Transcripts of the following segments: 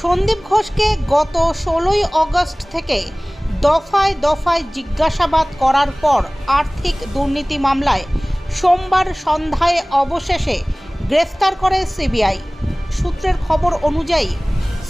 সন্দীপ ঘোষকে গত ষোলোই অগস্ট থেকে দফায় দফায় জিজ্ঞাসাবাদ করার পর আর্থিক দুর্নীতি মামলায় সোমবার সন্ধ্যায় অবশেষে গ্রেফতার করে সিবিআই। সূত্রের খবর অনুযায়ী,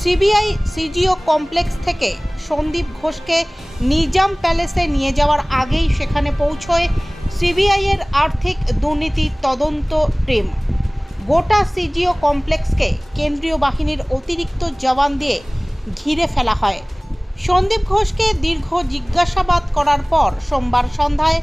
সিবিআই সিজিও কমপ্লেক্স থেকে সন্দীপ ঘোষকে নিজাম প্যালেসে নিয়ে যাওয়ার আগেই সেখানে পৌঁছয় সিবিআইয়ের আর্থিক দুর্নীতি তদন্ত টিম। গোটা সিজিও কমপ্লেক্সকে কেন্দ্রীয় বাহিনীর অতিরিক্ত জওয়ান দিয়ে ঘিরে ফেলা হয়। সন্দীপ ঘোষকে দীর্ঘ জিজ্ঞাসাবাদ করার পর সোমবার সন্ধ্যায়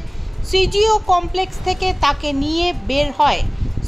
সিজিও কমপ্লেক্স থেকে তাকে নিয়ে বের হয়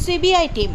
সিবিআই টিম।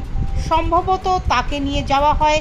সম্ভবত তাকে নিয়ে যাওয়া হয়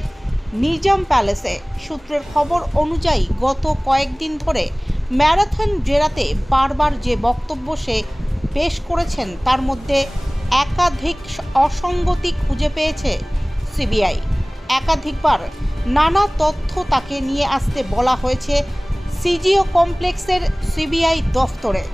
নিজাম প্যালেসে। সূত্রের খবর অনুযায়ী গত কয়েকদিন ধরে ম্যারাথন জেরাতে বারবার যে বক্তব্য সে পেশ করেছেন তার মধ্যে একাধিক অসঙ্গতি খুঁজে পেয়েছে সিবিআই। একাধিকবার নানা তথ্য তাকে নিয়ে আসতে বলা হয়েছে সিজিও কমপ্লেক্সের সিবিআই দফতরে।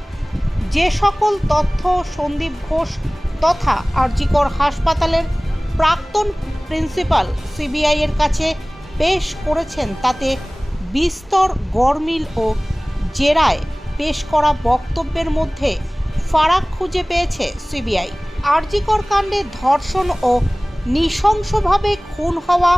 যে সকল তথ্য সন্দীপ ঘোষ তথা আরজিকর হাসপাতালের প্রাক্তন প্রিন্সিপাল সিবিআইয়ের কাছে পেশ করেছেন তাতে বিস্তর গরমিল ও জেরায় পেশ করা বক্তব্যের মধ্যে ফারাক খুঁজে পেয়েছে সিবিআই। আরজিকর কাণ্ডে ধর্ষণ ও নৃশংসভাবে খুন হওয়া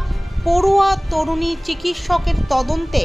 পড়ুয়া তরুণী চিকিৎসকের তদন্তে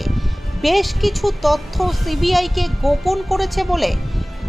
বেশ কিছু তথ্য সিবিআইকে গোপন করেছে বলে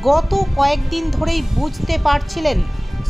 গত কয়েকদিন ধরেই বুঝতে পারছিলেন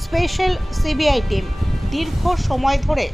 স্পেশাল সিবিআই টিম। দীর্ঘ সময় ধরে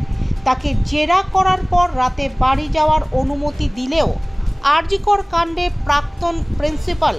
তাকে জেরা করার পর রাতে বাড়ি যাওয়ার অনুমতি দিলেও আরজিকর কাণ্ডে প্রাক্তন প্রিন্সিপাল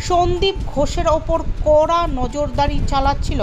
সন্দীপ ঘোষের ওপর কড়া নজরদারি চালাচ্ছিল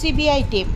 সিবিআই টিম।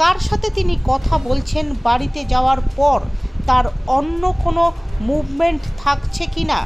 কার সাথে তিনি কথা বলছেন বাড়িতে যাওয়ার পর, তার অন্য কোনো মুভমেন্ট থাকছে কি না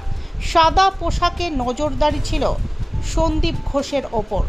সাদা পোশাকে নজরদারি ছিল সন্দীপ ঘোষের ওপর,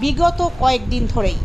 বিগত কয়েকদিন ধরেই।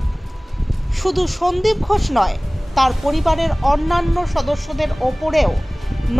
শুধু সন্দীপ ঘোষ নয়, তার পরিবারের অন্যান্য সদস্যদের ওপরেও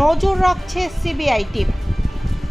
নজর রাখছে সিবিআই টিম।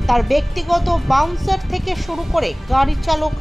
তার ব্যক্তিগত বাউন্সার থেকে শুরু করে গাড়ি চালক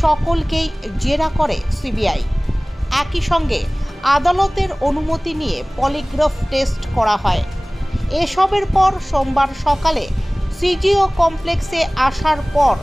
সকলকেই জেরা করে সিবিআই। একই সঙ্গে আদালতের অনুমতি নিয়ে পলিগ্রাফ টেস্ট করা হয়। এসবের পর সোমবার সকালে সিজিও কমপ্লেক্সে আসার পর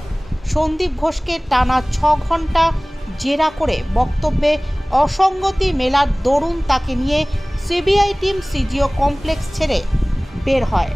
সন্দীপ ঘোষকে টানা ছ ঘণ্টা জেরা করে বক্তব্যে অসঙ্গতি মেলার দরুন তাকে নিয়ে সিবিআই টিম সিজিও কমপ্লেক্স ছেড়ে বের হয়।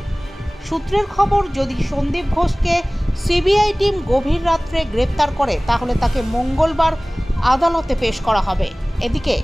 সূত্রের খবর, যদি সন্দীপ ঘোষকে সিবিআই টিম গভীর রাত্রে গ্রেপ্তার করে, তাহলে তাকে মঙ্গলবার আদালতে পেশ করা হবে। এদিকে,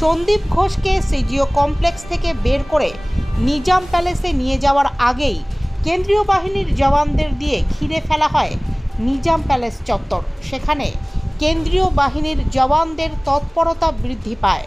সন্দীপ ঘোষকে সিজিও কমপ্লেক্স থেকে বের করে নিজাম প্যালেসে নিয়ে যাওয়ার আগেই কেন্দ্রীয় বাহিনীর জওয়ানদের দিয়ে ঘিরে ফেলা হয় নিজাম প্যালেস চত্বর। সেখানে কেন্দ্রীয় বাহিনীর জওয়ানদের তৎপরতা বৃদ্ধি পায়।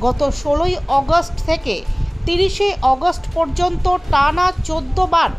গত ষোলোই অগস্ট থেকে তিরিশে অগস্ট পর্যন্ত টানা চোদ্দ বার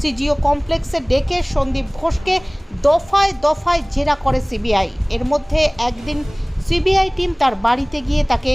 সিজিও কমপ্লেক্সে ডেকে সন্দীপ ঘোষকে দফায় দফায় জেরা করে সিবিআই। এর মধ্যে একদিন সিবিআই টিম তার বাড়িতে গিয়ে তাকে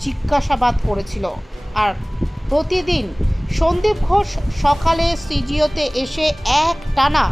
জিজ্ঞাসাবাদ করেছিল। আর প্রতিদিন সন্দীপ ঘোষ সকালে সিজিওতে এসে এক টানা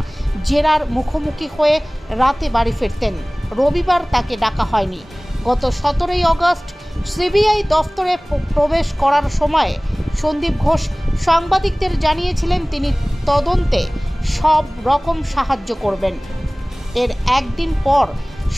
জেরার মুখোমুখি হয়ে রাতে বাড়ি ফিরতেন। রবিবার তাকে ডাকা হয়নি। গত সতেরোই আগস্ট সিবিআই দফতরে প্রবেশ করার সময় সন্দীপ ঘোষ সাংবাদিকদের জানিয়েছিলেন তিনি তদন্তে সব রকম সাহায্য করবেন। এর একদিন পর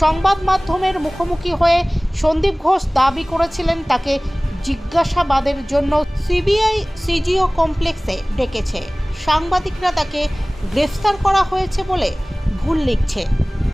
সংবাদ মাধ্যমের মুখোমুখি হয়ে সন্দীপ ঘোষ দাবি করেছিলেন তাকে জিজ্ঞাসাবাদের জন্য সিবিআই সিজিও কমপ্লেক্সে ডেকেছে। সাংবাদিকরা তাকে গ্রেফতার করা হয়েছে বলে ভুল লিখছে।